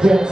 As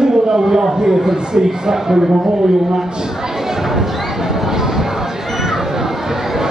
you all know, we are here for the Steve Thackray Memorial Match.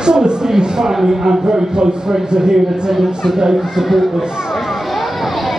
Some of Steve's family and very close friends are here in attendance today to support this.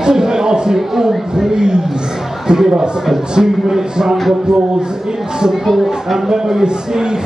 So if I ask you all please to give us a two minutes round of applause in support and memory of Steve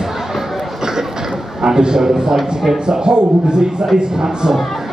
and to show the fight against that horrible disease that is cancer.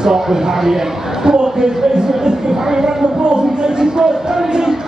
start with Harry and Borkers. Basically, let's give Harry a round of applause. He takes his first penalty.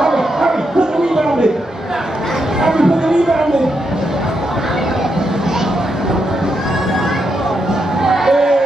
Harry, Harry, put the rebound in. Harry, put the rebound in. Hey!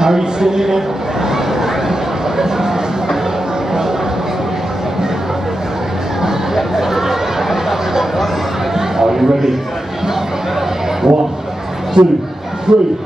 Harry, still in there? Are you ready? One, two, three.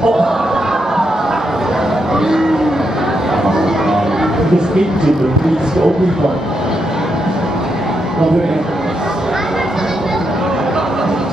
Oh. Just keep to the please go one. One minute.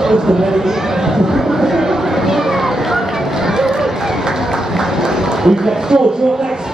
Just a minute. Who's next? George, next.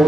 Oh,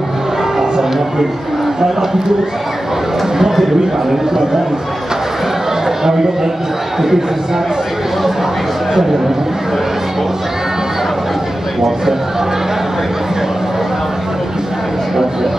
that's on that. Right back and good. Not in the rebound, it's not bad. And we got that, the business sacks. One set. One set.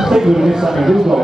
I think we would that in Google.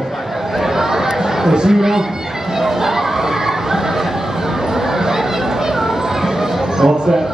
You now. What's that?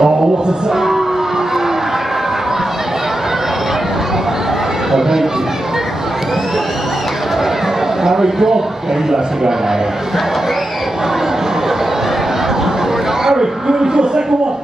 Oh, what a save! Oh, thank you. Harry, go. Yeah, you let to go now. Harry, you ready for the second one?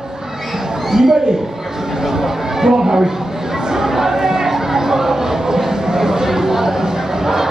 You ready? Come on, Harry.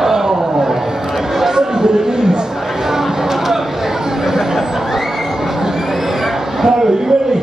Oh, save with the knees. Harry, you ready?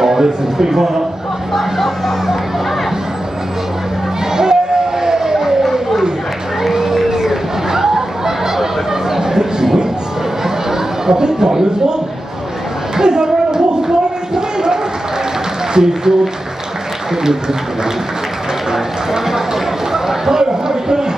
Oh, this is a big one up. I think. I think Tyler's. There's a round of applause for Tyler. Drink for me. Tyler, how are you doing?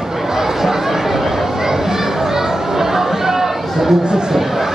Your sister?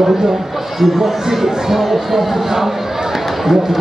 Well done. You've got tickets, from the town. You have to go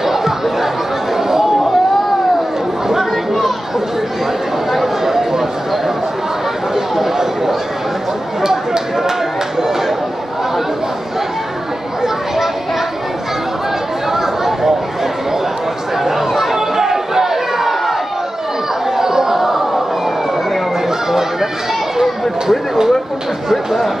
Good luck.